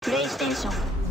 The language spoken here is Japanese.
プレイステーション。